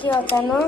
Aqui, ó, tá no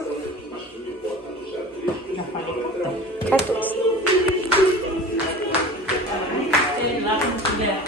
Já falei cartão. 14. Sei lá quando tiver.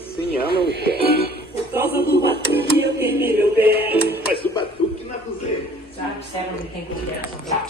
Sem ela eu quero. Por causa do batuque eu queimei meu pé. Mas o batuque na cozinha. Já disseram que tem consideração. Já.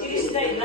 Tira isso daí,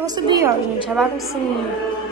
vou subir, ó, gente. A baguncinha.